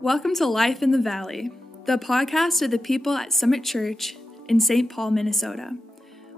Welcome to Life in the Valley, the podcast of the people at Summit Church in St. Paul, Minnesota.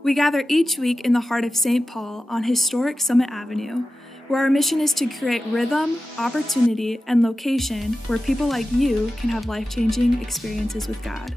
We gather each week in the heart of St. Paul on historic Summit Avenue, where our mission is to create rhythm, opportunity, and location where people like you can have life changing experiences with God.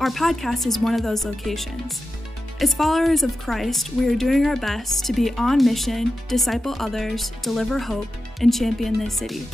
Our podcast is one of those locations. As followers of Christ, we are doing our best to be on mission, disciple others, deliver hope, and champion this city.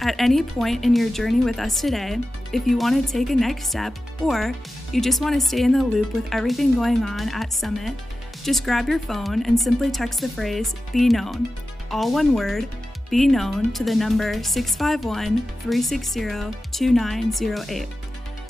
At any point in your journey with us today, if you want to take a next step or you just want to stay in the loop with everything going on at Summit, just grab your phone and simply text the phrase Be Known, all one word, Be Known to the number 651 360 2908.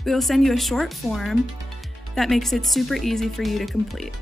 We will send you a short form that makes it super easy for you to complete.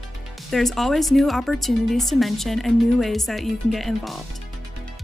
There's always new opportunities to mention and new ways that you can get involved.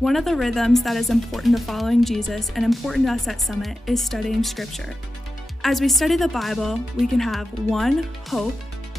One of the rhythms that is important to following Jesus and important to us at Summit is studying Scripture. As we study the Bible, we can have one, hope,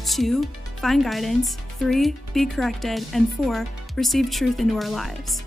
two, find guidance, three, be corrected, and four, receive truth into our lives.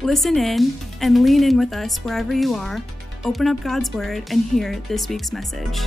Listen in and lean in with us wherever you are, open up God's Word, and hear this week's message.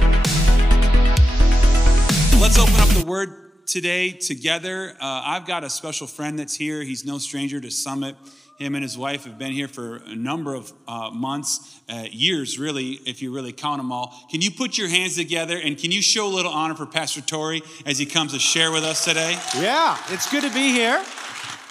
Let's open up the Word today together. Uh, I've got a special friend that's here. He's no stranger to Summit. Him and his wife have been here for a number of uh, months, uh, years, really, if you really count them all. Can you put your hands together and can you show a little honor for Pastor Tory as he comes to share with us today? Yeah, it's good to be here.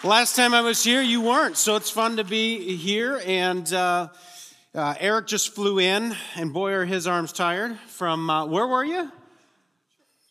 Last time I was here, you weren't, so it's fun to be here. And uh, uh Eric just flew in, and boy, are his arms tired. From uh, where were you?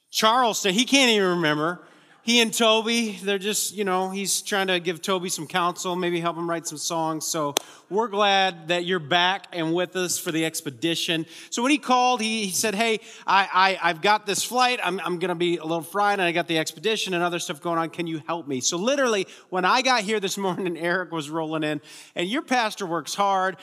Charleston. He can't even remember he and Toby, they're just, you know, he's trying to give Toby some counsel, maybe help him write some songs. So we're glad that you're back and with us for the expedition. So when he called, he, he said, Hey, I, I, have got this flight. I'm, I'm going to be a little fried, and I got the expedition and other stuff going on. Can you help me? So literally, when I got here this morning, Eric was rolling in, and your pastor works hard,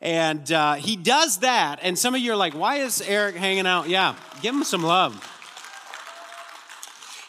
and uh, he does that. And some of you are like, Why is Eric hanging out? Yeah, give him some love.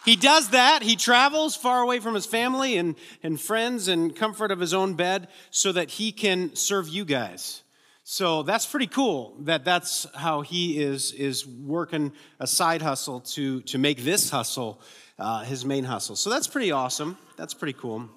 He does that. He travels far away from his family and, and friends and comfort of his own bed so that he can serve you guys. So that's pretty cool that that's how he is, is working a side hustle to, to make this hustle uh, his main hustle. So that's pretty awesome. That's pretty cool.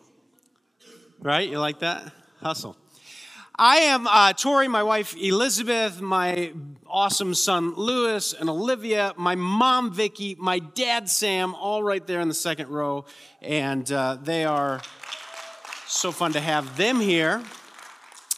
Right? You like that? Hustle. I am uh, Tory, my wife Elizabeth, my awesome son Lewis and Olivia, my mom Vicky, my dad Sam, all right there in the second row, and uh, they are so fun to have them here.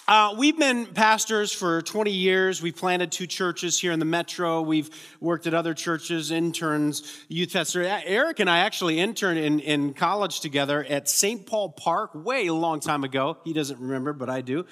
Uh, we've been pastors for 20 years. We've planted two churches here in the metro. We've worked at other churches, interns, youth pastor. Eric and I actually interned in, in college together at St. Paul Park way a long time ago. He doesn't remember, but I do.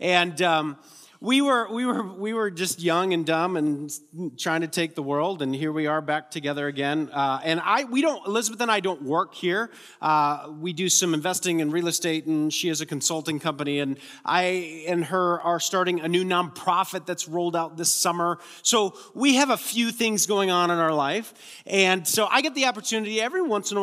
And um, we were we were we were just young and dumb and trying to take the world and here we are back together again. Uh, and i we don't elizabeth and i don't work here. Uh, we do some investing in real estate and she has a consulting company and i and her are starting a new nonprofit that's rolled out this summer. So we have a few things going on in our life and so i get the opportunity every once in a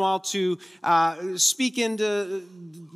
while to uh, speak into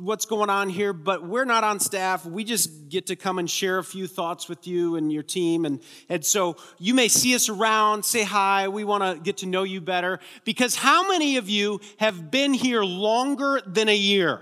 what's going on here but we're not on staff we just get to come and share a few thoughts with you and your team. And, and so you may see us around, say hi. We want to get to know you better. Because how many of you have been here longer than a year?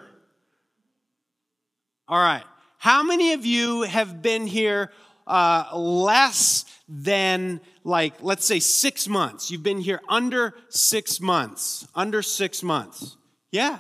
All right. How many of you have been here uh, less than, like, let's say six months? You've been here under six months. Under six months. Yeah.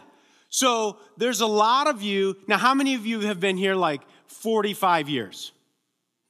So there's a lot of you. Now, how many of you have been here like 45 years?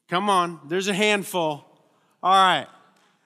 Come on, there's a handful. All right,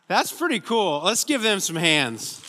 that's pretty cool. Let's give them some hands.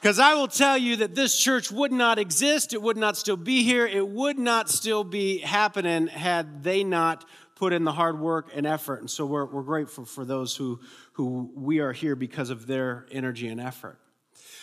Because I will tell you that this church would not exist, it would not still be here, it would not still be happening had they not put in the hard work and effort. And so we're, we're grateful for those who, who we are here because of their energy and effort.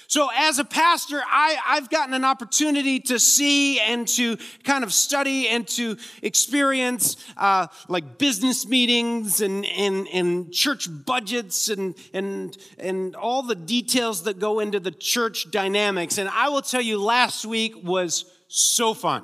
So, as a pastor, I, have gotten an opportunity to see and to kind of study and to experience uh, like business meetings and, and, and church budgets and, and, and all the details that go into the church dynamics. And I will tell you, last week was so fun.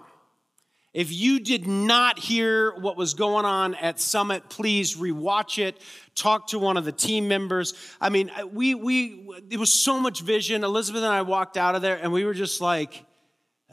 If you did not hear what was going on at Summit, please rewatch it. Talk to one of the team members. I mean, we we it was so much vision. Elizabeth and I walked out of there, and we were just like,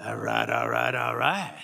"All right, all right, all right,"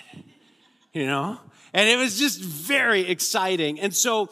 you know. And it was just very exciting. And so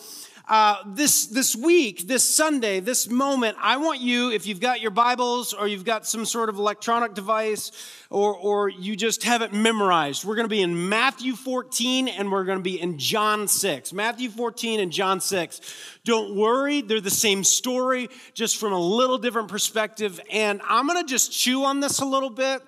uh, this, this week, this Sunday, this moment, I want you, if you've got your Bibles or you've got some sort of electronic device or, or you just have it memorized, we're going to be in Matthew 14 and we're going to be in John 6. Matthew 14 and John 6. Don't worry, they're the same story, just from a little different perspective. And I'm going to just chew on this a little bit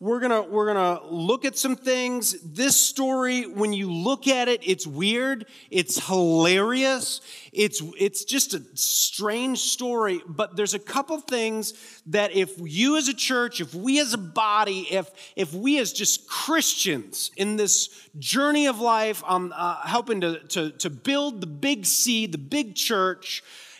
we're gonna we're gonna look at some things. This story when you look at it it's weird. It's hilarious. It's it's just a strange story but there's a couple things that if you as a church if we as a body if if we as just christians in this journey of life um, uh, helping to, to to build the big c the big church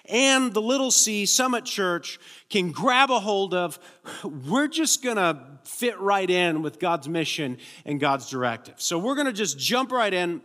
and the little c summit church can grab a hold of we're just gonna fit right in with God's mission and God's directive. So we're going to just jump right in.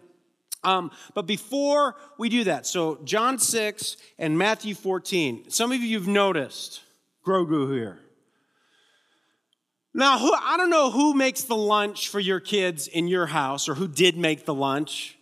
Um, but before we do that, so John 6 and Matthew 14, some of you have noticed Grogu here. Now, who, I don't know who makes the lunch for your kids in your house or who did make the lunch,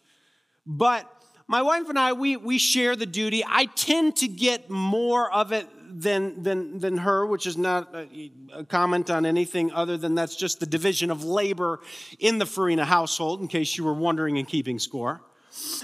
but my wife and I, we, we share the duty. I tend to get more of it than, than, than her, which is not a, a, comment on anything other than that's just the division of labor in the Farina household, in case you were wondering and keeping score.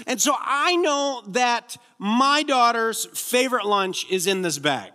And so I know that my daughter's favorite lunch is in this bag.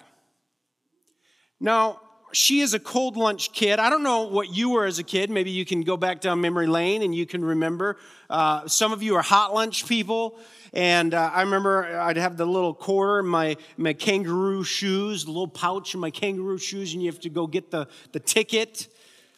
Now, she is a cold lunch kid. I don't know what you were as a kid. Maybe you can go back down memory lane and you can remember. Uh, some of you are hot lunch people. And uh, I remember I'd have the little quarter in my, my kangaroo shoes, the little pouch in my kangaroo shoes, and you have to go get the, the ticket.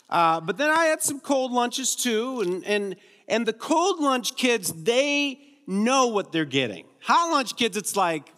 Uh, but then I had some cold lunches too. And, and, and the cold lunch kids, they know what they're getting. Hot lunch kids, it's like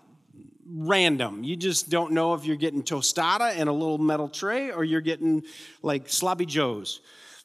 random. You just don't know if you're getting tostada in a little metal tray or you're getting like sloppy joes.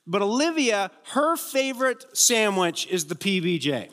But Olivia, her favorite sandwich is the PBJ.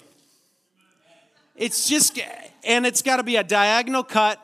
It's just, and it's got to be a diagonal cut.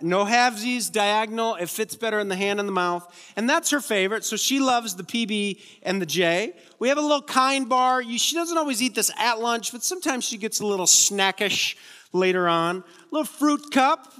No halvesies, diagonal. It fits better in the hand and the mouth. And that's her favorite. So she loves the PB and the J. We have a little kind bar. She doesn't always eat this at lunch, but sometimes she gets a little snackish later on. Little fruit cup.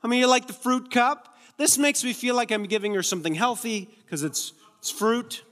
I mean, you like the fruit cup? This makes me feel like I'm giving her something healthy because it's, it's fruit.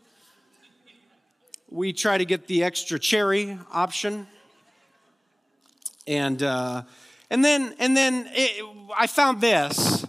We try to get the extra cherry option. And, uh, and then, and then it, I found this.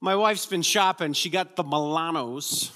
My wife's been shopping. She got the Milanos,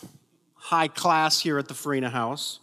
high class here at the Farina house.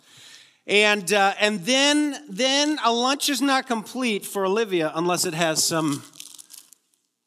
And, uh, and then, then a lunch is not complete for Olivia unless it has some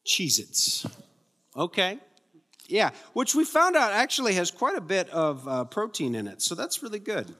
Cheez Its. Okay. Yeah, which we found out actually has quite a bit of uh, protein in it. So that's really good.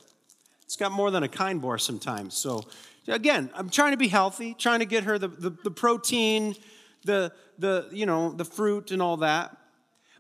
It's got more than a kind bar sometimes. So Again, I'm trying to be healthy, trying to get her the, the, the protein, the, the, you know, the fruit and all that.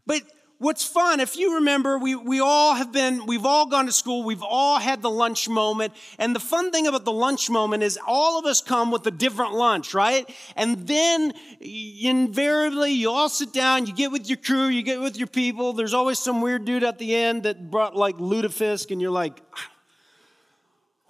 But what's fun, if you remember, we, we all have been, we've all gone to school, we've all had the lunch moment. And the fun thing about the lunch moment is all of us come with a different lunch, right? And then invariably you all sit down, you get with your crew, you get with your people. There's always some weird dude at the end that brought like lutefisk, and you're like,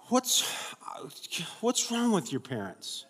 what's, what's wrong with your parents?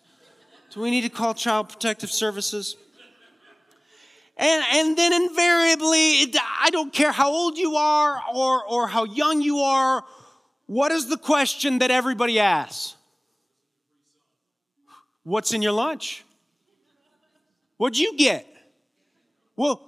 Do we need to call Child Protective Services? And, and then invariably, I don't care how old you are or, or how young you are, what is the question that everybody asks? What's in your lunch? What'd you get? Well,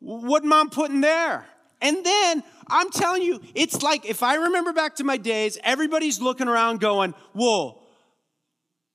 what mom put in there? And then I'm telling you, it's like if I remember back to my days, everybody's looking around going, Whoa,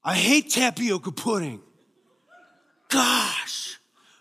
I hate tapioca pudding. Gosh,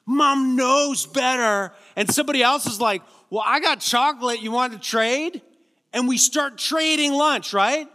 mom knows better. And somebody else is like, Well, I got chocolate. You want to trade? And we start trading lunch, right?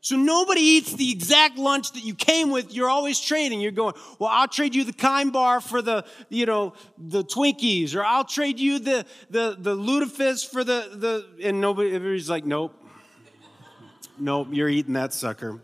So nobody eats the exact lunch that you came with. You're always trading. You're going, well, I'll trade you the Kind bar for the, you know, the Twinkies, or I'll trade you the the the Lutefisk for the the. And nobody, everybody's like, nope. nope, you're eating that sucker.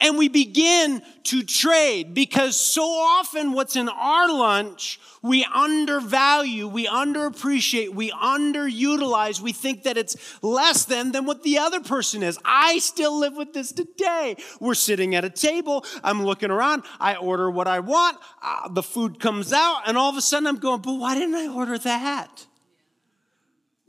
And we begin to trade because so often what's in our lunch, we undervalue, we underappreciate, we underutilize. We think that it's less than than what the other person is. I still live with this today. We're sitting at a table. I'm looking around. I order what I want. Uh, the food comes out and all of a sudden I'm going, but why didn't I order that?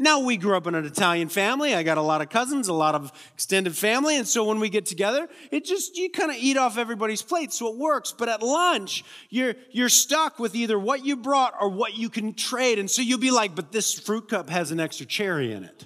Now, we grew up in an Italian family. I got a lot of cousins, a lot of extended family. And so when we get together, it just, you kind of eat off everybody's plate. So it works. But at lunch, you're, you're stuck with either what you brought or what you can trade. And so you'll be like, but this fruit cup has an extra cherry in it.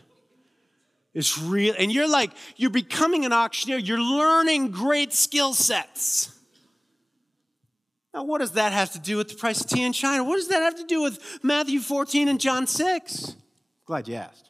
It's real. And you're like, you're becoming an auctioneer. You're learning great skill sets. Now, what does that have to do with the price of tea in China? What does that have to do with Matthew 14 and John 6? Glad you asked.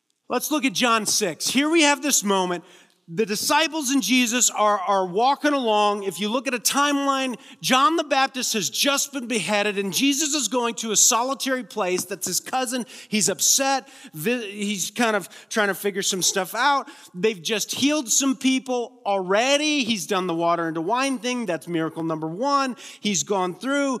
Let's look at John 6. Here we have this moment the disciples and Jesus are, are walking along. If you look at a timeline, John the Baptist has just been beheaded, and Jesus is going to a solitary place that's his cousin. He's upset. He's kind of trying to figure some stuff out. They've just healed some people already. He's done the water into wine thing. That's miracle number one. He's gone through.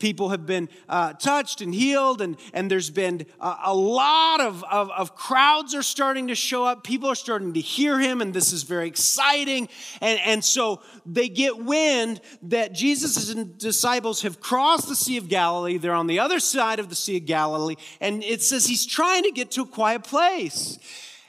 People have been uh, touched and healed, and, and there's been a, a lot of, of, of crowds are starting to show up. People are starting to hear him, and this is very exciting. And, and so they get wind that Jesus' and disciples have crossed the Sea of Galilee. They're on the other side of the Sea of Galilee. And it says he's trying to get to a quiet place.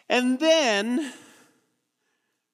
And then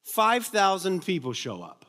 5,000 people show up.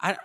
I,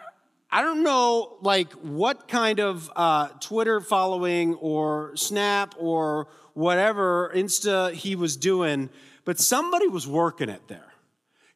I don't know, like, what kind of uh, Twitter following or Snap or whatever Insta he was doing but somebody was working it there.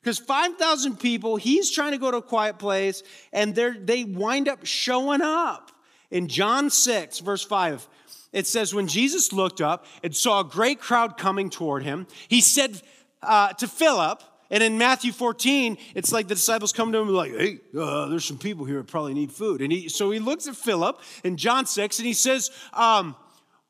Because 5,000 people, he's trying to go to a quiet place, and they wind up showing up. In John 6, verse 5, it says, When Jesus looked up and saw a great crowd coming toward him, he said uh, to Philip, and in Matthew 14, it's like the disciples come to him like, hey, uh, there's some people here that probably need food. And he, so he looks at Philip in John 6 and he says, um,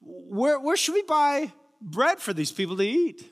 where, where should we buy bread for these people to eat?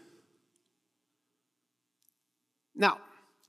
Now,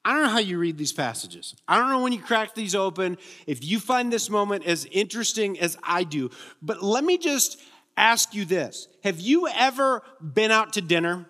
I don't know how you read these passages. I don't know when you crack these open, if you find this moment as interesting as I do. But let me just ask you this Have you ever been out to dinner?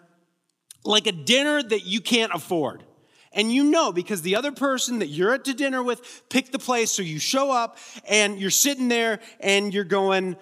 Like a dinner that you can't afford. And you know because the other person that you're at to dinner with picked the place, so you show up and you're sitting there and you're going,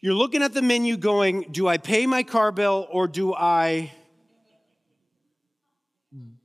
you're looking at the menu going, do I pay my car bill or do I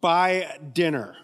buy dinner.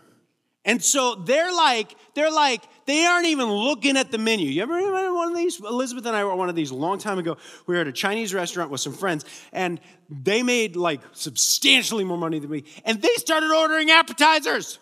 And so they're like, they're like, they aren't even looking at the menu. You ever remember one of these? Elizabeth and I were one of these a long time ago. We were at a Chinese restaurant with some friends, and they made like substantially more money than me. And they started ordering appetizers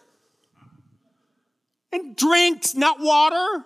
and drinks, not water.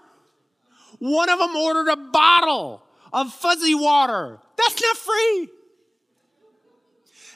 One of them ordered a bottle of fuzzy water. That's not free.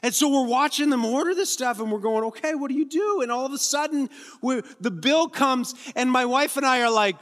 And so we're watching them order this stuff and we're going, okay, what do you do? And all of a sudden, the bill comes, and my wife and I are like,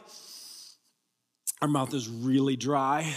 our mouth is really dry.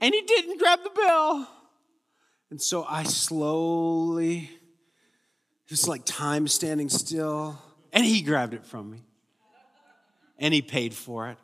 And he didn't grab the bill. And so I slowly, just like time standing still, and he grabbed it from me. And he paid for it.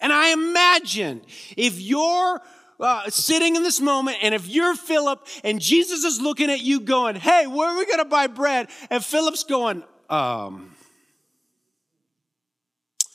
And I imagine if you're uh, sitting in this moment, and if you're Philip and Jesus is looking at you going, Hey, where are we going to buy bread? And Philip's going, um,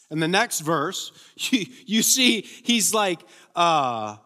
and the next verse, you, you see, he's like, uh,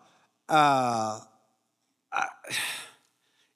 uh, uh,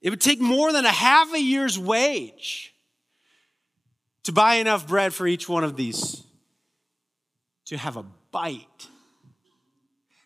it would take more than a half a year's wage to buy enough bread for each one of these to have a bite.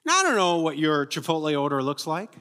Now, I don't know what your Chipotle order looks like.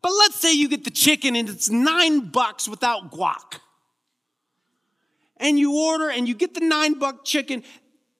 But let's say you get the chicken and it's nine bucks without guac. And you order and you get the nine buck chicken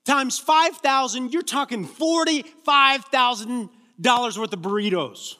times 5,000, you're talking $45,000 worth of burritos.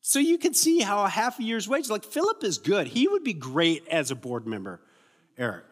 So you can see how a half a year's wage, like Philip is good. He would be great as a board member, Eric.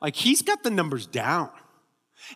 Like he's got the numbers down.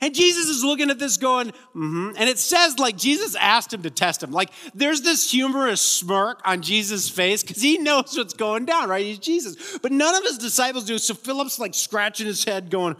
And Jesus is looking at this going, mm-hmm. And it says, like, Jesus asked him to test him. Like, there's this humorous smirk on Jesus' face because he knows what's going down, right? He's Jesus. But none of his disciples do. So Philip's like scratching his head, going,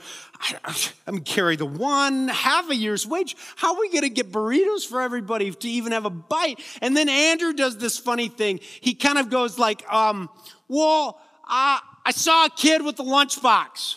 I'm carry the one, half a year's wage. How are we going to get burritos for everybody to even have a bite? And then Andrew does this funny thing. He kind of goes like, um, well, uh, I saw a kid with a lunchbox.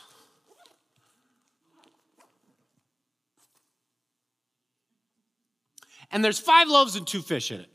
And there's five loaves and two fish in it.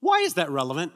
Why is that relevant?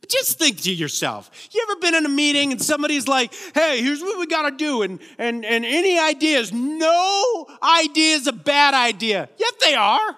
But just think to yourself. You ever been in a meeting and somebody's like, hey, here's what we gotta do, and and and any ideas? No idea is a bad idea. Yet they are.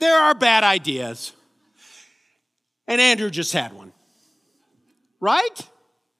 There are bad ideas. And Andrew just had one. Right?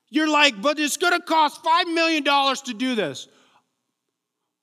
You're like, but it's gonna cost $5 million to do this.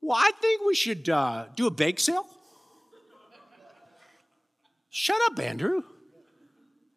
Well, I think we should uh, do a bake sale. Shut up, Andrew.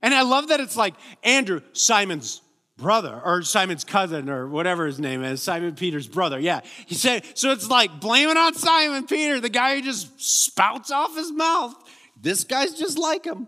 And I love that it's like Andrew, Simon's brother, or Simon's cousin, or whatever his name is, Simon Peter's brother. Yeah. He said, so it's like blaming on Simon Peter, the guy who just spouts off his mouth. This guy's just like him.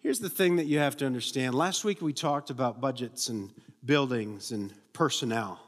Here's the thing that you have to understand. Last week we talked about budgets and buildings and personnel.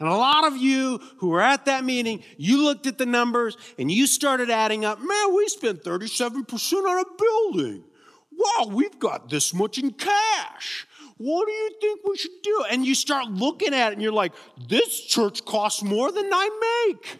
And a lot of you who were at that meeting, you looked at the numbers and you started adding up. Man, we spent 37% on a building. Wow, we've got this much in cash. What do you think we should do? And you start looking at it and you're like, this church costs more than I make.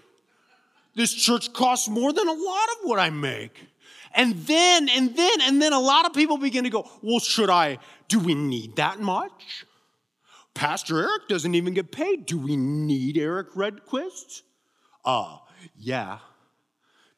This church costs more than a lot of what I make. And then, and then, and then a lot of people begin to go, well, should I, do we need that much? Pastor Eric doesn't even get paid. Do we need Eric Redquist? Uh, yeah.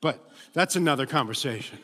But that's another conversation.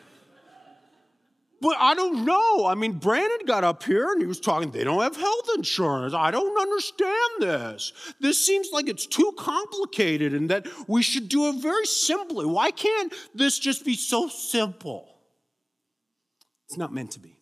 But I don't know. I mean, Brandon got up here and he was talking, they don't have health insurance. I don't understand this. This seems like it's too complicated and that we should do it very simply. Why can't this just be so simple? It's not meant to be.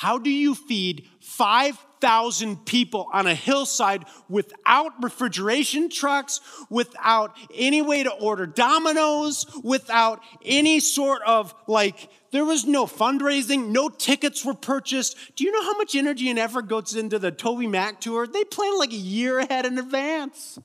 How do you feed 5,000 people on a hillside without refrigeration trucks, without any way to order dominoes, without any sort of like, there was no fundraising, no tickets were purchased. Do you know how much energy and effort goes into the Toby Mac tour? They plan like a year ahead in advance.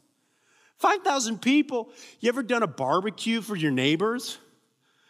5,000 people. You ever done a barbecue for your neighbors?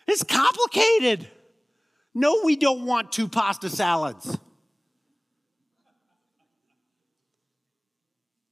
It's complicated. No, we don't want two pasta salads.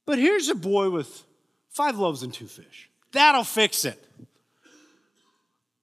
But here's a boy with five loaves and two fish. That'll fix it.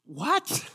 What?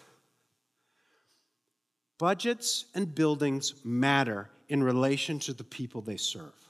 Budgets and buildings matter in relation to the people they serve.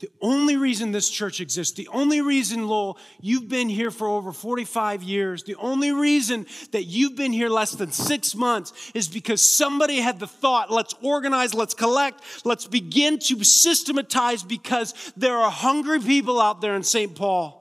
The only reason this church exists, the only reason, Lowell, you've been here for over 45 years, the only reason that you've been here less than six months is because somebody had the thought, let's organize, let's collect, let's begin to systematize because there are hungry people out there in St. Paul.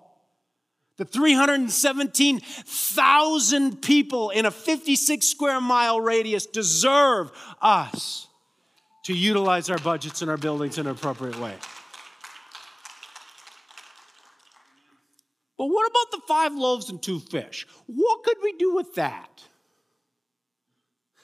The 317,000 people in a 56 square mile radius deserve us to utilize our budgets and our buildings in an appropriate way. But what about the five loaves and two fish? What could we do with that?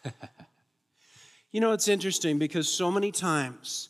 you know, it's interesting because so many times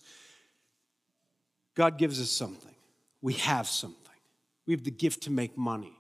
God gives us something. We have something. We have the gift to make money.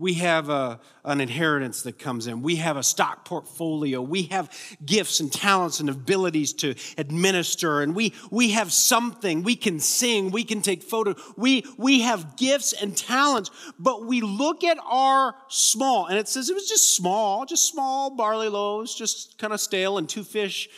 We have a, an inheritance that comes in. We have a stock portfolio. We have gifts and talents and abilities to administer. And we, we have something. We can sing. We can take photos. We, we have gifts and talents. But we look at our small, and it says it was just small, just small barley loaves, just kind of stale, and two fish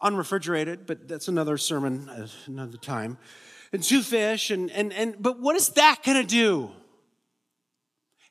unrefrigerated. But that's another sermon, uh, another time. And two fish. And, and, and, but what is that going to do?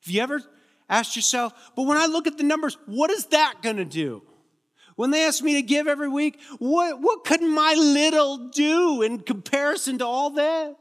Have you ever asked yourself, but when I look at the numbers, what is that going to do? When they ask me to give every week, what, what could my little do in comparison to all this?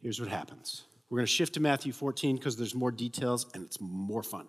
Here's what happens. We're going to shift to Matthew 14 because there's more details and it's more fun.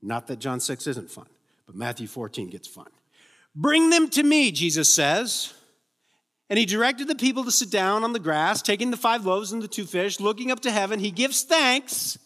Not that John 6 isn't fun, but Matthew 14 gets fun. Bring them to me, Jesus says. And he directed the people to sit down on the grass, taking the five loaves and the two fish, looking up to heaven. He gives thanks.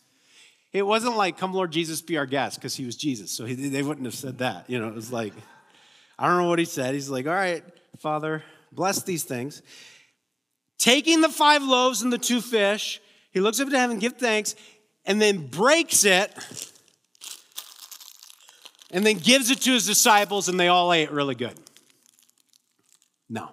It wasn't like, Come, Lord Jesus, be our guest, because he was Jesus. So he, they wouldn't have said that. You know, it was like, I don't know what he said. He's like, All right, Father, bless these things. Taking the five loaves and the two fish, he looks up to heaven, gives thanks, and then breaks it, and then gives it to his disciples, and they all ate really good. No.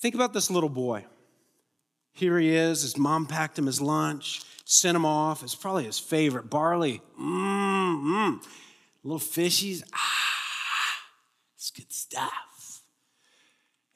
Think about this little boy. Here he is. His mom packed him his lunch, sent him off. It's probably his favorite barley. Mmm, mmm. Little fishies. Ah, it's good stuff.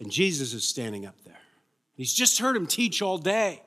And Jesus is standing up there. He's just heard him teach all day.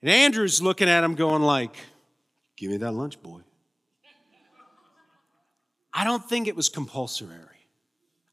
And Andrew's looking at him, going like, "Give me that lunch, boy." I don't think it was compulsory.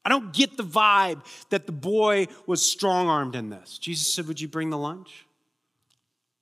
I don't get the vibe that the boy was strong armed in this. Jesus said, Would you bring the lunch?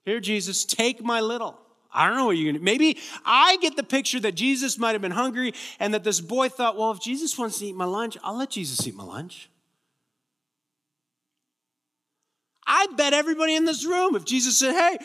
Here, Jesus, take my little. I don't know what you're to Maybe I get the picture that Jesus might have been hungry and that this boy thought, well, if Jesus wants to eat my lunch, I'll let Jesus eat my lunch. I bet everybody in this room, if Jesus said, hey,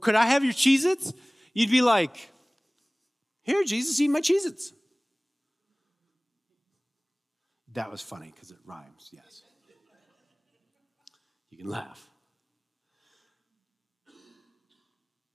could I have your Cheez Its? You'd be like, here, Jesus, eat my Cheez Its. That was funny because it rhymes, yes. You can laugh.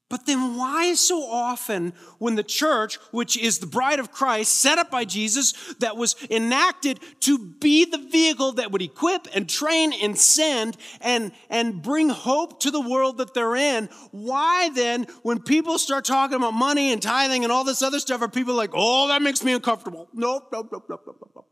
But then, why so often, when the church, which is the bride of Christ, set up by Jesus, that was enacted to be the vehicle that would equip and train and send and, and bring hope to the world that they're in, why then, when people start talking about money and tithing and all this other stuff, are people like, oh, that makes me uncomfortable? Nope, nope, nope, nope, nope, nope.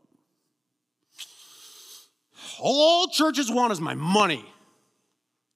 All churches want is my money.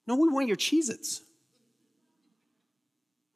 No, we want your Cheez Its.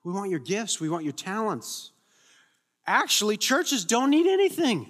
We want your gifts. We want your talents. Actually, churches don't need anything.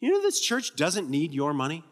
You know, this church doesn't need your money,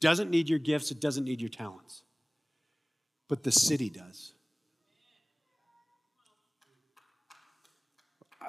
doesn't need your gifts, it doesn't need your talents. But the city does.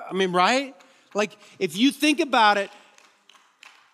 I mean, right? Like, if you think about it,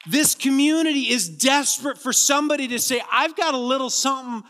this community is desperate for somebody to say, I've got a little something.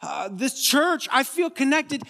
Uh, this church, I feel connected.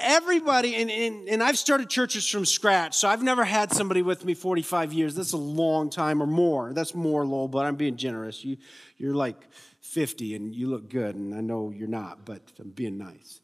Everybody, and, and, and I've started churches from scratch, so I've never had somebody with me 45 years. That's a long time or more. That's more, Lowell, but I'm being generous. You, you're like 50 and you look good, and I know you're not, but I'm being nice.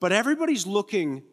But everybody's looking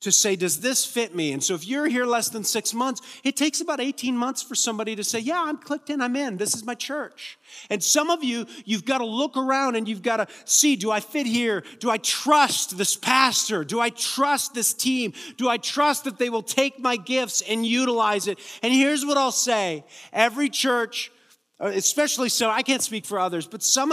to say, does this fit me? And so if you're here less than six months, it takes about 18 months for somebody to say, yeah, I'm clicked in, I'm in, this is my church. And some of you, you've got to look around and you've got to see, do I fit here? Do I trust this pastor? Do I trust this team? Do I trust that they will take my gifts and utilize it? And here's what I'll say. Every church, uh, especially so, I can't speak for others, but some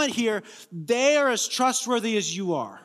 of here, they are as trustworthy as you are.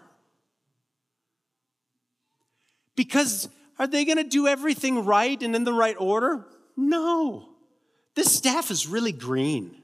Because are they going to do everything right and in the right order? No. This staff is really green.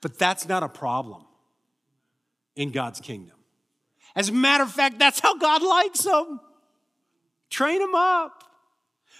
But that's not a problem in God's kingdom. As a matter of fact, that's how God likes them. Train them up.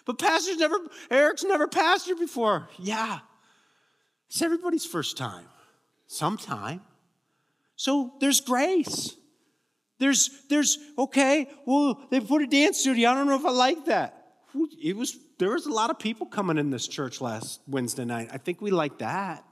But pastor's never, Eric's never pastored before. Yeah. It's everybody's first time, sometime. So there's grace. There's, there's, okay, well, they put a dance studio. I don't know if I like that. It was, there was a lot of people coming in this church last Wednesday night. I think we like that.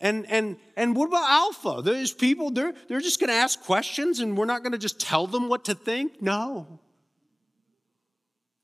And, and, and what about Alpha? There's people, they're, they're just going to ask questions and we're not going to just tell them what to think? No.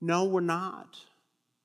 No, we're not.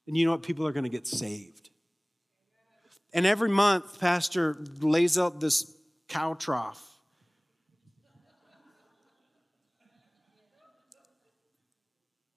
And you know what? People are going to get saved. And every month, Pastor lays out this cow trough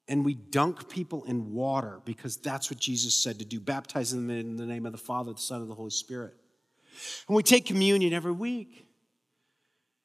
and we dunk people in water because that's what Jesus said to do, baptizing them in the name of the Father, the Son, and the Holy Spirit. And we take communion every week.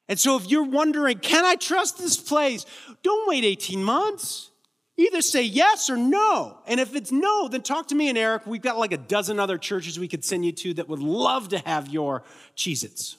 And so if you're wondering, can I trust this place? Don't wait 18 months. Either say yes or no. And if it's no, then talk to me and Eric. We've got like a dozen other churches we could send you to that would love to have your Cheez Its.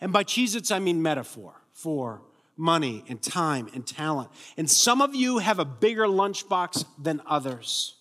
And by Cheez Its, I mean metaphor for money and time and talent. And some of you have a bigger lunchbox than others.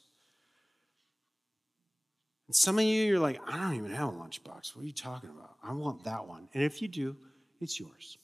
And some of you, you're like, I don't even have a lunchbox. What are you talking about? I want that one. And if you do, it's yours.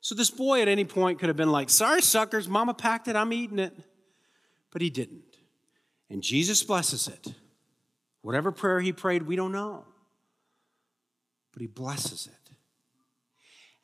So this boy at any point could have been like, Sorry, suckers, mama packed it, I'm eating it. But he didn't. And Jesus blesses it. Whatever prayer he prayed, we don't know. But he blesses it.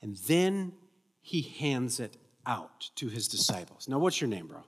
And then he hands it out to his disciples. Now, what's your name, bro?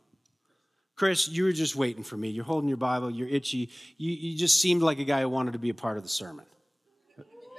Chris, you were just waiting for me. You're holding your Bible, you're itchy. You, you just seemed like a guy who wanted to be a part of the sermon.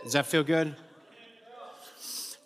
Does that feel good?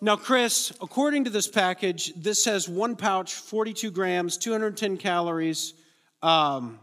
Now, Chris, according to this package, this has one pouch, 42 grams, 210 calories. Um,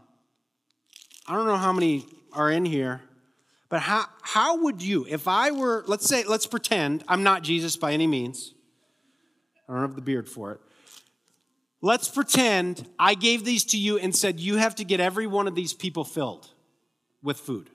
I don't know how many are in here, but how, how would you, if I were, let's say, let's pretend I'm not Jesus by any means, I don't have the beard for it. Let's pretend I gave these to you and said, you have to get every one of these people filled with food.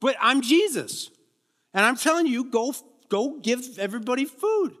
But I'm Jesus. And I'm telling you, go, go give everybody food.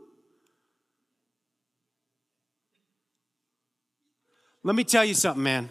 Let me tell you something, man.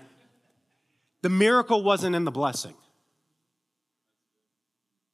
The miracle wasn't in the blessing.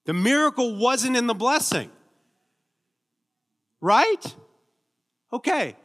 The miracle wasn't in the blessing. Right? Okay.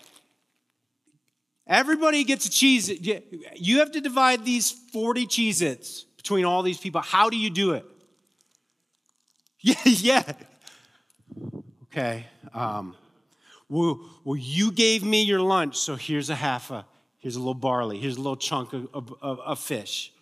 Everybody gets a cheese. You have to divide these 40 Cheez Its between all these people. How do you do it? Yeah, yeah. Okay. Um, well, well, you gave me your lunch, so here's a half a, here's a little barley, here's a little chunk of, of, of, fish,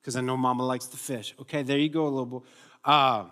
because I know Mama likes the fish. Okay, there you go, little. Uh,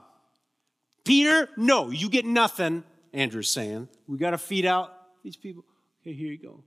Peter, no, you get nothing. Andrew's saying we got to feed out these people. Okay, here you go.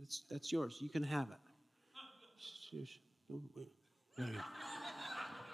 That's, that's yours. You can have it.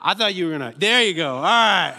I thought you were gonna. There you go. All right.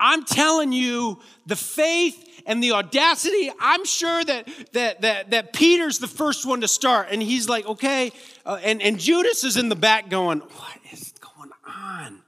I'm telling you, the faith and the audacity, I'm sure that, that, that, that Peter's the first one to start. And he's like, okay. Uh, and, and Judas is in the back going, what is going on?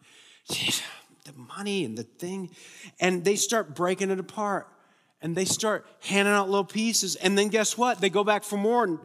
Jeez, the money and the thing. And they start breaking it apart. And they start handing out little pieces. And then guess what? They go back for more. And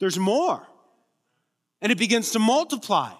there's more. And it begins to multiply.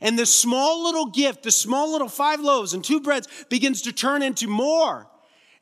And this small little gift, this small little five loaves and two breads begins to turn into more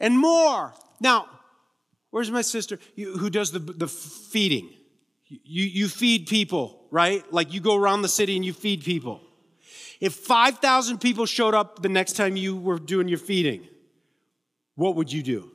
and more. Now, where's my sister who does the, the feeding? You, you feed people, right? Like you go around the city and you feed people. If 5,000 people showed up the next time you were doing your feeding, what would you do?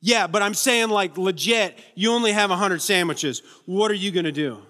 Yeah, but I'm saying like legit, you only have 100 sandwiches. What are you going to do?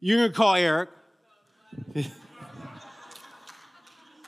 You're going to call Eric.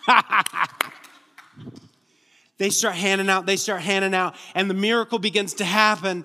they start handing out, they start handing out, and the miracle begins to happen.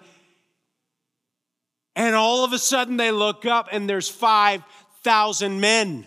And all of a sudden they look up and there's 5,000 men.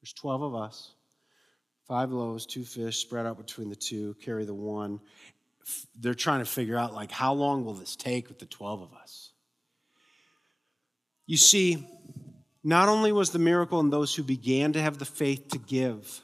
There's 12 of us. Five loaves, two fish spread out between the two, carry the one they're trying to figure out like how long will this take with the 12 of us you see not only was the miracle in those who began to have the faith to give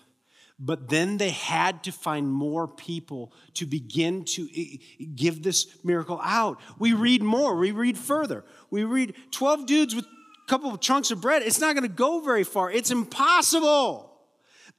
but then they had to find more people to begin to eh, eh, give this miracle out. We read more. We read further. We read 12 dudes with a couple of chunks of bread. It's not going to go very far. It's impossible.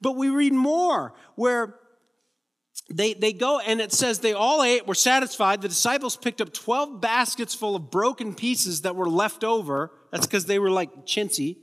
But we read more where they, they go and it says they all ate, were satisfied. The disciples picked up 12 baskets full of broken pieces that were left over. That's because they were like chintzy.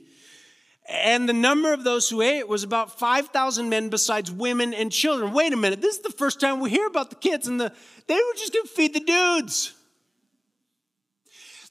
And the number of those who ate was about 5,000 men besides women and children. Wait a minute, this is the first time we hear about the kids and the, they were just gonna feed the dudes.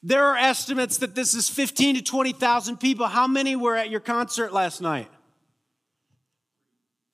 There are estimates that this is 15 to 20,000 people. How many were at your concert last night?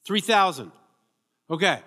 3,000. Okay.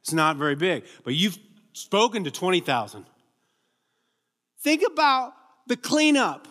It's not very big, but you've spoken to 20,000. Think about the cleanup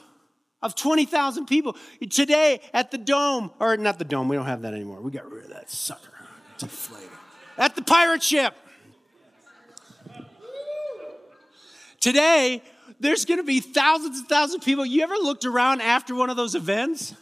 of 20,000 people. Today at the Dome, or not the Dome, we don't have that anymore. We got rid of that sucker. Deflated. At the pirate ship. Today, there's going to be thousands and thousands of people. You ever looked around after one of those events?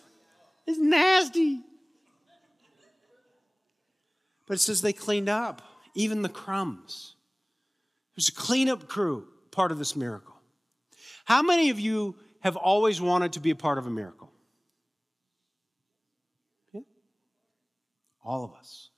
It's nasty. But it says they cleaned up, even the crumbs. There's a cleanup crew part of this miracle. How many of you have always wanted to be a part of a miracle? Yeah? All of us.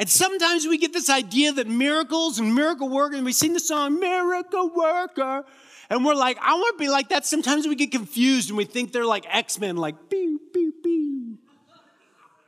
And sometimes we get this idea that miracles and miracle worker, and we sing the song, Miracle Worker, and we're like, I want to be like that. Sometimes we get confused and we think they're like X Men, like, pew, pew, pew.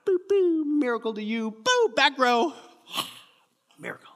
Boo, boo, miracle to you. Boo, back row. miracle.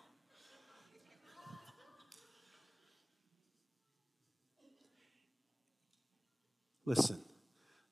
Listen,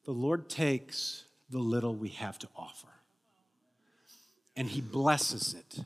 the Lord takes the little we have to offer and he blesses it.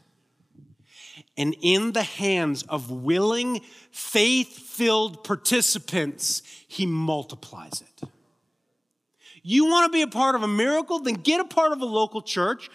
And in the hands of willing, faith filled participants, he multiplies it. You want to be a part of a miracle? Then get a part of a local church.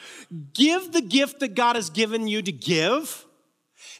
Give the gift that God has given you to give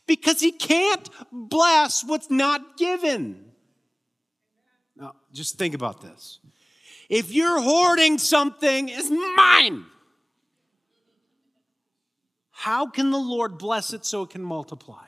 because he can't bless what's not given. Just think about this. If you're hoarding something, it's mine. How can the Lord bless it so it can multiply?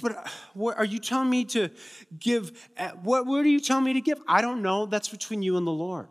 But uh, what, are you telling me to give? Uh, what, what are you telling me to give? I don't know. That's between you and the Lord.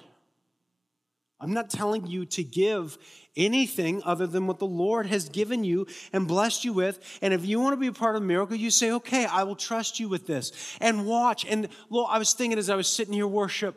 I'm not telling you to give anything other than what the Lord has given you and blessed you with. And if you want to be a part of the miracle, you say, okay, I will trust you with this. And watch. And Lord, I was thinking as I was sitting here worship,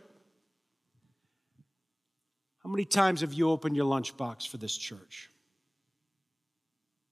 how many times have you opened your lunchbox for this church?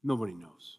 Nobody knows.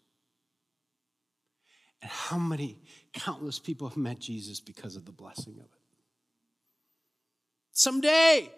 And how many countless people have met Jesus because of the blessing of it? Someday,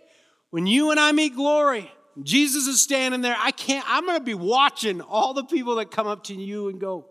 when you and I meet glory, Jesus is standing there. I can't, I'm going to be watching all the people that come up to you and go,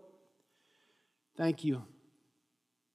Thank you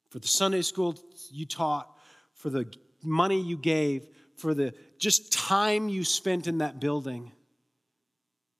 for the Sunday school you taught, for the money you gave, for the just time you spent in that building,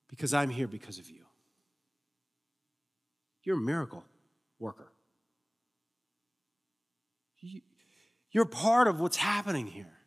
because I'm here because of you. You're a miracle worker. You're part of what's happening here.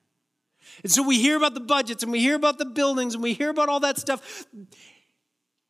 And so we hear about the budgets and we hear about the buildings and we hear about all that stuff.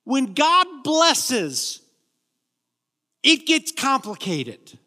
When God blesses, it gets complicated.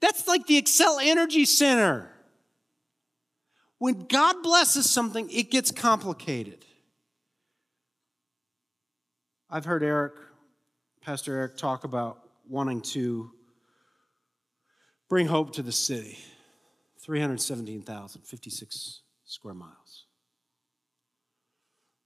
That's like the Xcel Energy Center. When God blesses something, it gets complicated. I've heard Eric Pastor Eric talk about wanting to bring hope to the city 317,000, 56 square miles.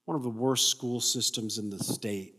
One of the worst school systems in the state.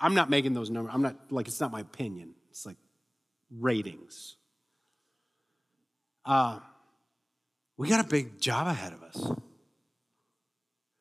I'm not making those numbers. I'm not, like, it's not my opinion. It's like ratings. Uh, we got a big job ahead of us.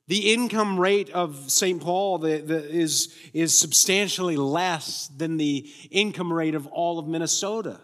The income rate of St. Paul the, the, is, is substantially less than the income rate of all of Minnesota.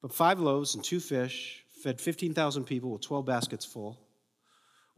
But five loaves and two fish fed 15,000 people with 12 baskets full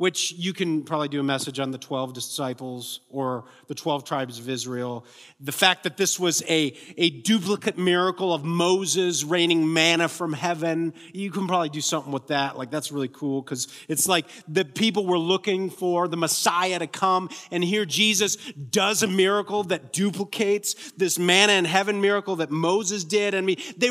which you can probably do a message on the 12 disciples or the 12 tribes of Israel. The fact that this was a, a duplicate miracle of Moses raining manna from heaven, you can probably do something with that. Like, that's really cool because it's like the people were looking for the Messiah to come, and here Jesus does a miracle that duplicates this manna in heaven miracle that Moses did. I mean, they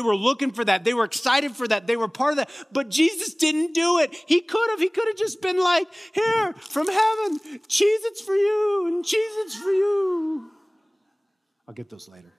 were looking for that. They were excited for that. They were part of that. But Jesus didn't do it. He could have. He could have just been like, here from heaven, Cheez Its for you and Cheez Its for you. I'll get those later.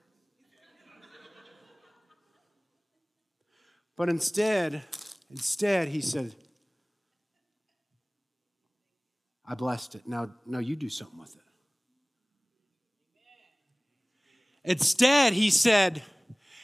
But instead, instead, he said, I blessed it. Now, now you do something with it. Instead, he said,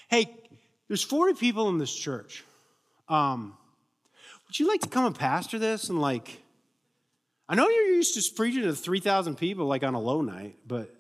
Hey, there's 40 people in this church. Um, would you like to come and pastor this and like I know you're used to preaching to 3,000 people like on a low night, but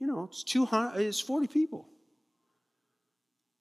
you know, it's 200, it's 40 people.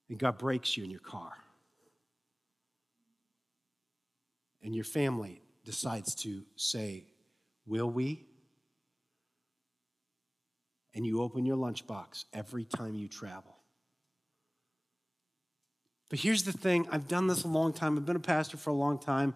And God breaks you in your car. And your family decides to say, Will we? and you open your lunchbox every time you travel. But here's the thing I've done this a long time, I've been a pastor for a long time.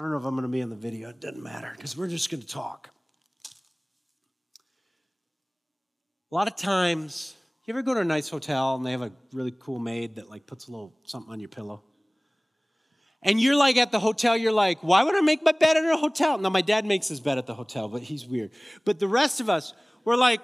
I don't know if I'm going to be in the video, it doesn't matter because we're just going to talk. A lot of times, you ever go to a nice hotel and they have a really cool maid that like puts a little something on your pillow? And you're like at the hotel, you're like, why would I make my bed at a hotel? Now, my dad makes his bed at the hotel, but he's weird. But the rest of us, we're like,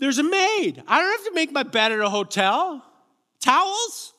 there's a maid. I don't have to make my bed at a hotel. Towels?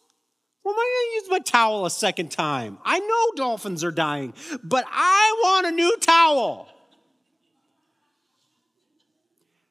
Well, am I going to use my towel a second time? I know dolphins are dying, but I want a new towel.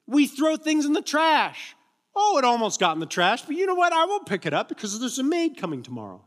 We throw things in the trash. Oh, it almost got in the trash, but you know what? I won't pick it up because there's a maid coming tomorrow.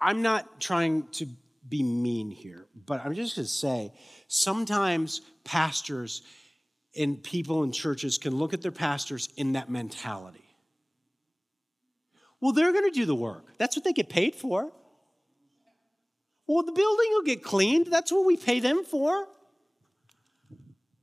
I'm not trying to be mean here, but I'm just going to say sometimes pastors and people in churches can look at their pastors in that mentality. Well, they're going to do the work. That's what they get paid for. Well, the building will get cleaned. That's what we pay them for.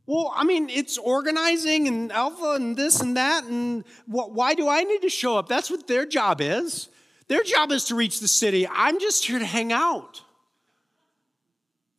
Well, I mean, it's organizing and alpha and this and that. And why do I need to show up? That's what their job is. Their job is to reach the city. I'm just here to hang out.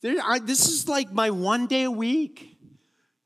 I, this is like my one day a week.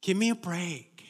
Give me a break.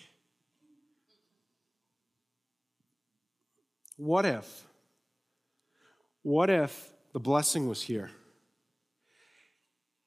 What if? What if the blessing was here?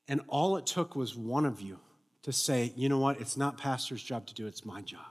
And all it took was one of you to say, you know what, it's not pastor's job to do, it's my job.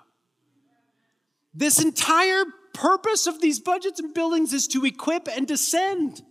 This entire purpose of these budgets and buildings is to equip and descend.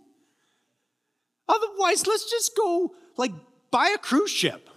Otherwise, let's just go like buy a cruise ship.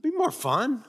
It'd be more fun.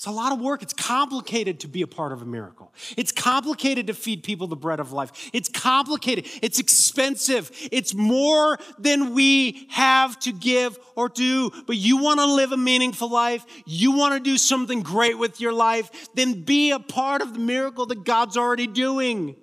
It's a lot of work. It's complicated to be a part of a miracle. It's complicated to feed people the bread of life. It's complicated. It's expensive. It's more than we have to give or do. But you want to live a meaningful life. You want to do something great with your life. Then be a part of the miracle that God's already doing.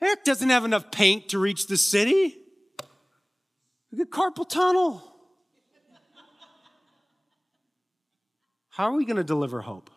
Eric doesn't have enough paint to reach the city. Look at carpal tunnel. How are we going to deliver hope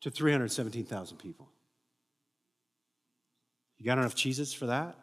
to 317,000 people? You got enough cheeses for that?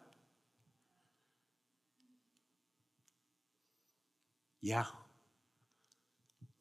Yeah,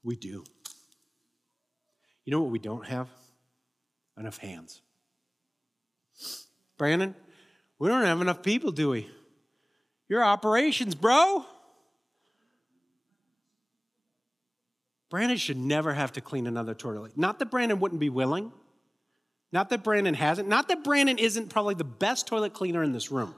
we do. You know what we don't have? Enough hands. Brandon, we don't have enough people, do we? Your operations, bro. Brandon should never have to clean another toilet. Not that Brandon wouldn't be willing, not that Brandon hasn't, not that Brandon isn't probably the best toilet cleaner in this room.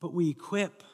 But we equip,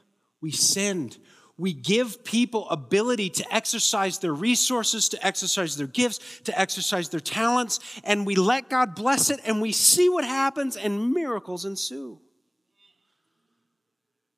we send, we give people ability to exercise their resources, to exercise their gifts, to exercise their talents, and we let God bless it, and we see what happens, and miracles ensue.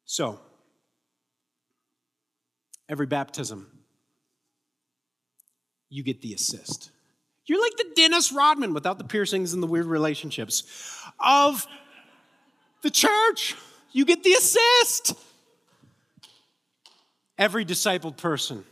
So, every baptism, you get the assist. You're like the Dennis Rodman without the piercings and the weird relationships of the church. You get the assist. Every discipled person.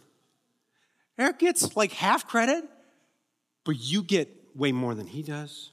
Eric gets like half credit, but you get way more than he does.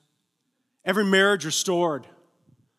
Every marriage restored.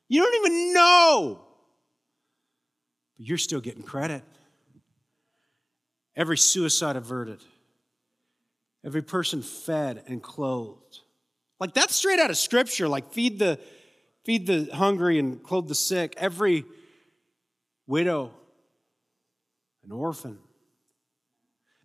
You don't even know, but you're still getting credit every suicide averted, every person fed and clothed. Like that's straight out of scripture, like feed the feed the hungry and clothe the sick, every widow, an orphan.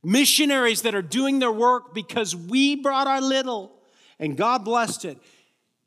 Missionaries that are doing their work because we brought our little and God blessed it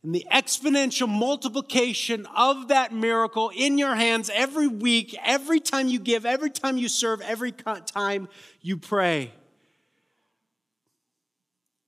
and the exponential multiplication of that miracle in your hands every week, every time you give, every time you serve, every time you pray.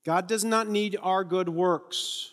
God does not need our good works,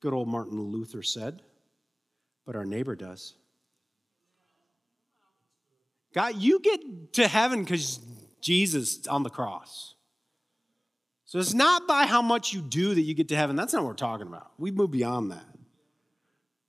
good old Martin Luther said, but our neighbor does. God, you get to heaven because Jesus on the cross. So it's not by how much you do that you get to heaven. That's not what we're talking about. We move beyond that.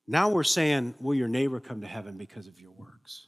Now we're saying, will your neighbor come to heaven because of your works?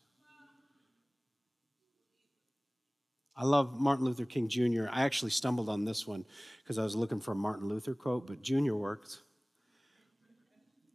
I love Martin Luther King Jr. I actually stumbled on this one because I was looking for a Martin Luther quote, but Jr. worked.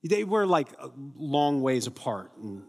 They were like long ways apart. And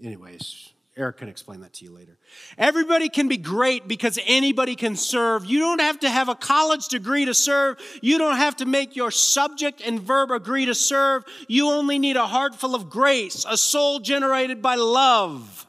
anyways, Eric can explain that to you later. Everybody can be great because anybody can serve. You don't have to have a college degree to serve. You don't have to make your subject and verb agree to serve. You only need a heart full of grace, a soul generated by love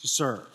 to serve.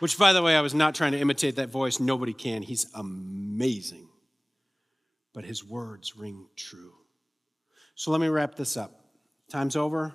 Which, by the way, I was not trying to imitate that voice. Nobody can. He's amazing. But his words ring true. So let me wrap this up. Time's over.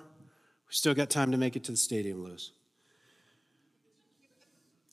We still got time to make it to the stadium, Lewis.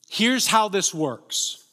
Here's how this works.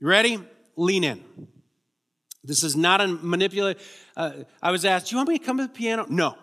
You ready? Lean in. This is not a manipulate. Uh, I was asked, Do you want me to come to the piano? No.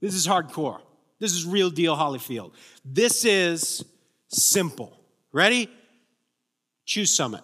This is hardcore. This is real deal, Holyfield. This is simple. Ready? Choose Summit.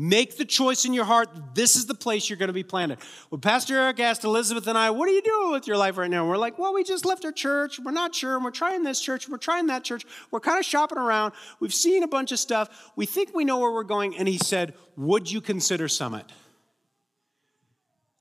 Make the choice in your heart. This is the place you're going to be planted. When Pastor Eric asked Elizabeth and I, What are you doing with your life right now? And we're like, Well, we just left our church. We're not sure. And we're trying this church. We're trying that church. We're kind of shopping around. We've seen a bunch of stuff. We think we know where we're going. And he said, Would you consider Summit?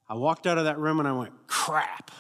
I walked out of that room and I went, Crap.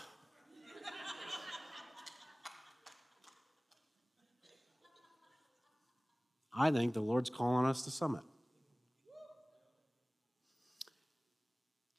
I think the Lord's calling us to Summit.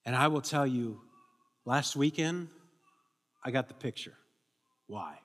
And I will tell you, last weekend, I got the picture. Why?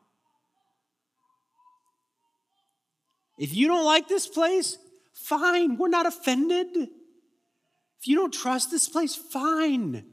If you don't like this place, fine, we're not offended. If you don't trust this place, fine.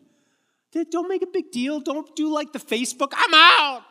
Don't make a big deal. Don't do like the Facebook, I'm out.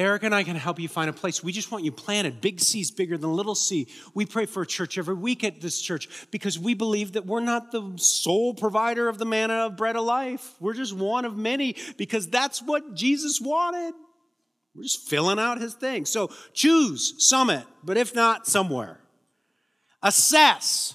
Eric and I can help you find a place. We just want you planted. Big C is bigger than little c. We pray for a church every week at this church because we believe that we're not the sole provider of the manna of bread of life. We're just one of many because that's what Jesus wanted. We're just filling out his thing. So choose summit, but if not, somewhere. Assess.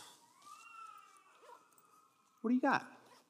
What do you got?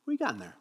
What do you got in there?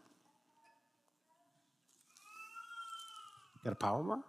Got a power bar?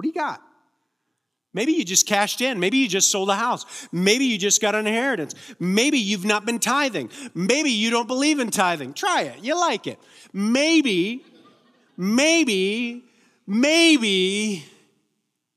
What do you got? Maybe you just cashed in. Maybe you just sold a house. Maybe you just got an inheritance. Maybe you've not been tithing. Maybe you don't believe in tithing. Try it. You like it. Maybe, maybe, maybe,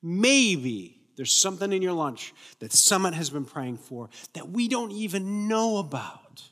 maybe there's something in your lunch that someone has been praying for that we don't even know about.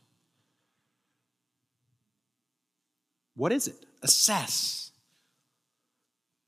What is it? Assess.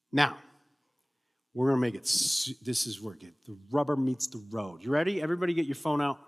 Now, we're going to make it, this is where the rubber meets the road. You ready? Everybody get your phone out.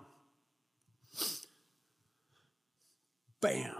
Bam.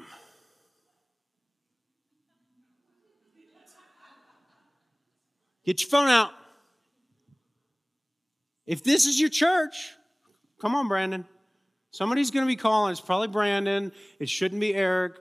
Get your phone out. If this is your church, come on, Brandon. Somebody's going to be calling. It's probably Brandon. It shouldn't be Eric.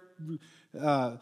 Uh,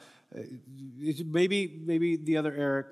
maybe, maybe the other Eric.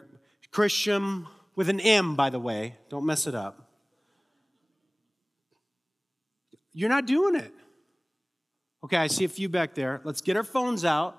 Christian with an M, by the way. Don't mess it up. You're not doing it. Okay, I see a few back there. Let's get our phones out.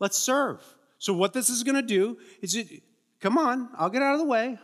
Let's serve. So, what this is going to do is it, come on, I'll get out of the way.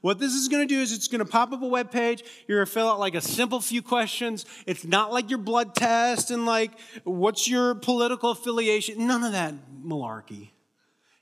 What this is going to do is it's going to pop up a web page. You're going to fill out like a simple few questions. It's not like your blood test and like what's your political affiliation. None of that malarkey.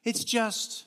It's just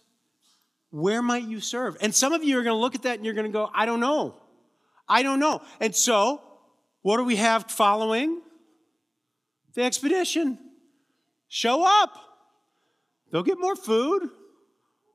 where might you serve? And some of you are going to look at that and you're going to go, I don't know. I don't know. And so, what do we have following? The expedition. Show up. They'll get more food,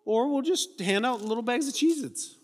or we'll just hand out little bags of Cheez Its.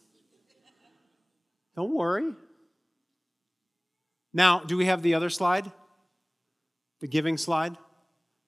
Don't worry. Now, do we have the other slide? The giving slide?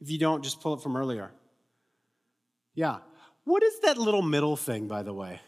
If you don't, just pull it from earlier. Yeah. What is that little middle thing, by the way?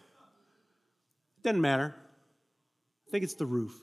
Doesn't matter. I think it's the roof.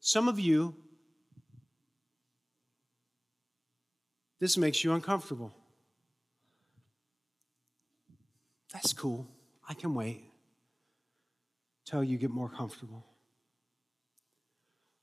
Some of you, this makes you uncomfortable. That's cool. I can wait till you get more comfortable.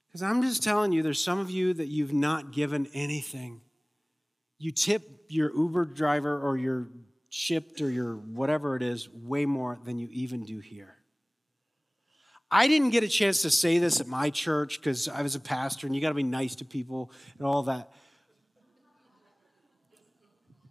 Because I'm just telling you, there's some of you that you've not given anything. You tip your Uber driver or your Shipt or your whatever it is way more than you even do here. I didn't get a chance to say this at my church because I was a pastor and you got to be nice to people and all that.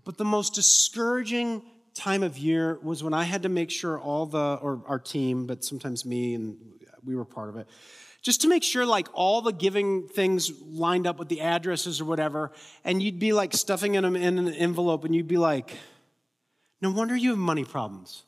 But the most discouraging time of year was when I had to make sure all the, or our team, but sometimes me and we were part of it, just to make sure like all the giving things lined up with the addresses or whatever. And you'd be like stuffing them in an envelope and you'd be like, no wonder you have money problems.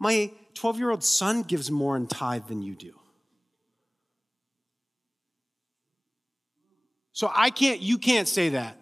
My 12 year old son gives more in tithe than you do. So I can't, you can't say that.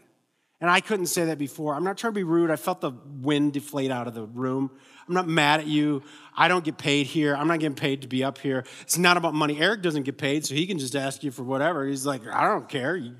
And I couldn't say that before. I'm not trying to be rude. I felt the wind deflate out of the room. I'm not mad at you. I don't get paid here. I'm not getting paid to be up here. It's not about money. Eric doesn't get paid, so he can just ask you for whatever. He's like, I don't care. You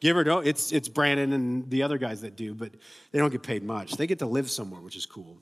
give or don't. It's, it's Brandon and the other guys that do, but they don't get paid much. They get to live somewhere, which is cool.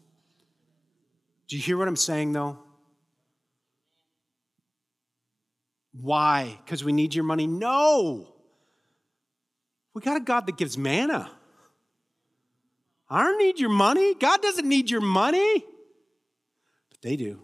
Do you hear what I'm saying, though? Why? Because we need your money? No. We got a God that gives manna. I don't need your money. God doesn't need your money. But they do.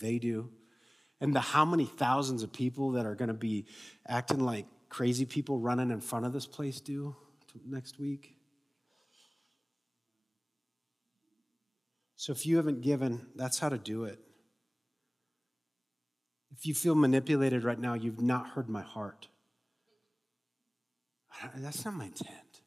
They do. And the how many thousands of people that are going to be acting like crazy people running in front of this place do next week? So if you haven't given, that's how to do it. If you feel manipulated right now, you've not heard my heart. That's not my intent.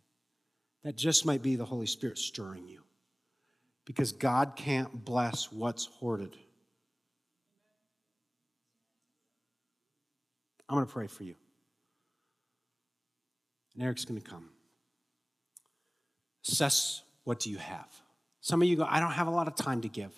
That just might be the Holy Spirit stirring you. Because God can't bless what's hoarded. I'm going to pray for you. And Eric's going to come. Assess what do you have. Some of you go, I don't have a lot of time to give.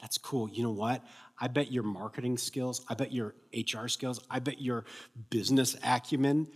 That's cool. You know what? I bet your marketing skills, I bet your HR skills, I bet your business acumen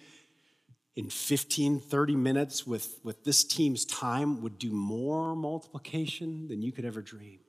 in 15, 30 minutes with, with this team's time would do more multiplication than you could ever dream.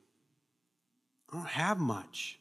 I don't have much.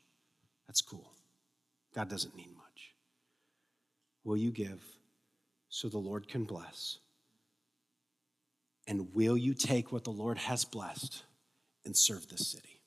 That's cool. God doesn't need much. Will you give so the Lord can bless? And will you take what the Lord has blessed and serve this city?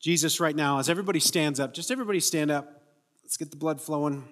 Jesus, right now, as everybody stands up, just everybody stand up. Let's get the blood flowing.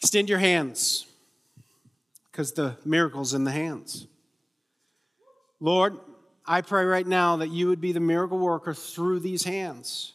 Extend your hands because the miracle's in the hands. Lord, I pray right now that you would be the miracle worker through these hands.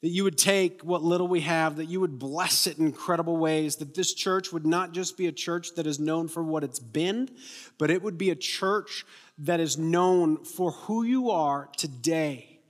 That you would take what little we have, that you would bless it in incredible ways, that this church would not just be a church that is known for what it's been, but it would be a church that is known for who you are today.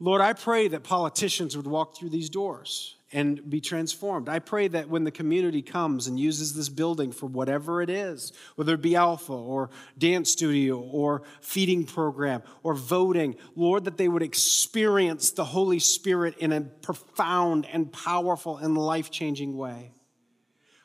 Lord, I pray that politicians would walk through these doors and be transformed. I pray that when the community comes and uses this building for whatever it is, whether it be Alpha or dance studio or feeding program or voting, Lord, that they would experience the Holy Spirit in a profound and powerful and life changing way.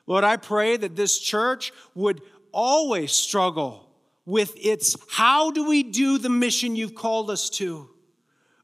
Lord, I pray that this church would always struggle with its how do we do the mission you've called us to?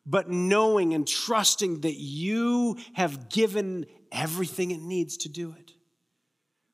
But knowing and trusting that you have given everything it needs to do it.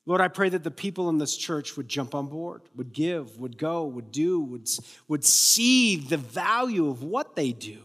Lord, I pray that the people in this church would jump on board, would give, would go, would do, would, would see the value of what they do.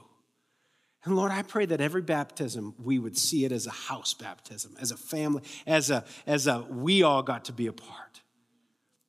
And Lord, I pray that every baptism, we would see it as a house baptism, as a family, as a, as a we all got to be a part.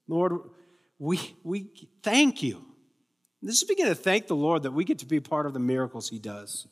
Lord, we, we thank you this is beginning to thank the Lord that we get to be part of the miracles He does.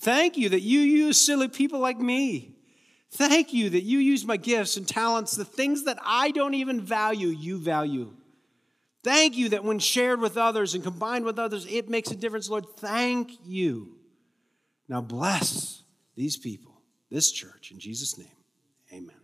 Thank you that you use silly people like me. Thank you that you use my gifts and talents, the things that I don't even value, you value. Thank you that when shared with others and combined with others, it makes a difference, Lord. Thank you. Now bless these people, this church, in Jesus' name. Amen.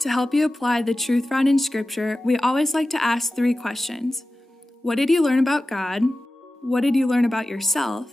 To help you apply the truth found in Scripture, we always like to ask three questions. What did you learn about God? What did you learn about yourself?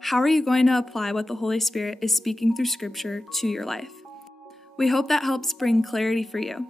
How are you going to apply what the Holy Spirit is speaking through Scripture to your life? We hope that helps bring clarity for you.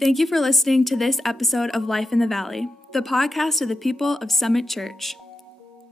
Thank you for listening to this episode of Life in the Valley, the podcast of the people of Summit Church.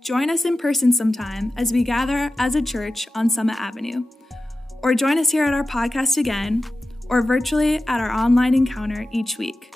Join us in person sometime as we gather as a church on Summit Avenue. Or join us here at our podcast again, or virtually at our online encounter each week.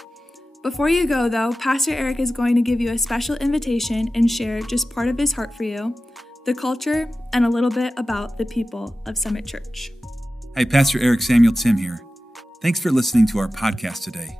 Before you go, though, Pastor Eric is going to give you a special invitation and share just part of his heart for you, the culture, and a little bit about the people of Summit Church. Hi, Pastor Eric Samuel Tim here. Thanks for listening to our podcast today.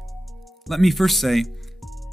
Let me first say,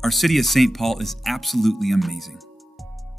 our city of St. Paul is absolutely amazing.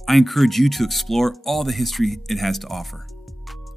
I encourage you to explore all the history it has to offer.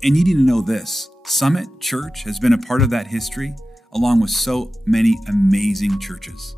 And you need to know this Summit Church has been a part of that history, along with so many amazing churches.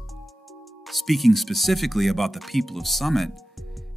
Speaking specifically about the people of Summit,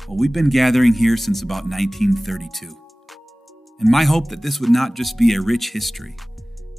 well, we've been gathering here since about 1932. And my hope that this would not just be a rich history,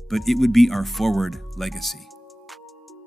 but it would be our forward legacy.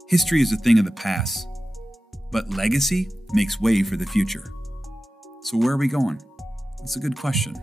History is a thing of the past, but legacy makes way for the future. So, where are we going? That's a good question.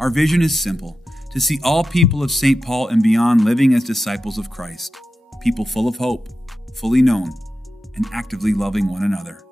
Our vision is simple to see all people of St. Paul and beyond living as disciples of Christ, people full of hope, fully known, and actively loving one another,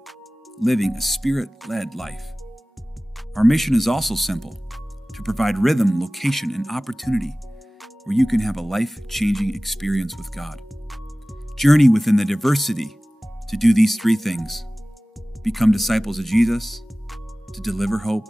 living a spirit led life. Our mission is also simple to provide rhythm, location, and opportunity where you can have a life changing experience with God. Journey within the diversity to do these three things become disciples of Jesus, to deliver hope,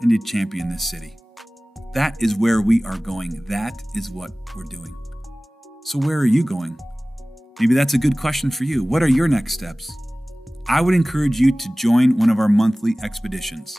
and to champion this city. That is where we are going. That is what we're doing. So, where are you going? Maybe that's a good question for you. What are your next steps? I would encourage you to join one of our monthly expeditions.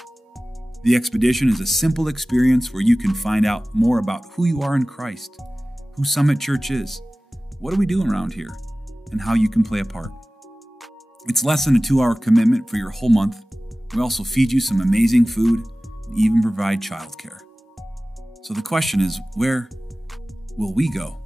The expedition is a simple experience where you can find out more about who you are in Christ, who Summit Church is, what are we doing around here, and how you can play a part. It's less than a two hour commitment for your whole month. We also feed you some amazing food and even provide childcare. So the question is where will we go?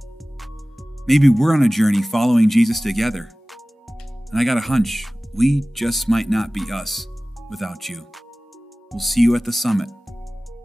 Maybe we're on a journey following Jesus together. And I got a hunch we just might not be us without you. We'll see you at the summit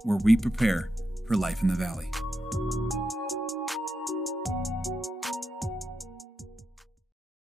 where we prepare for life in the valley.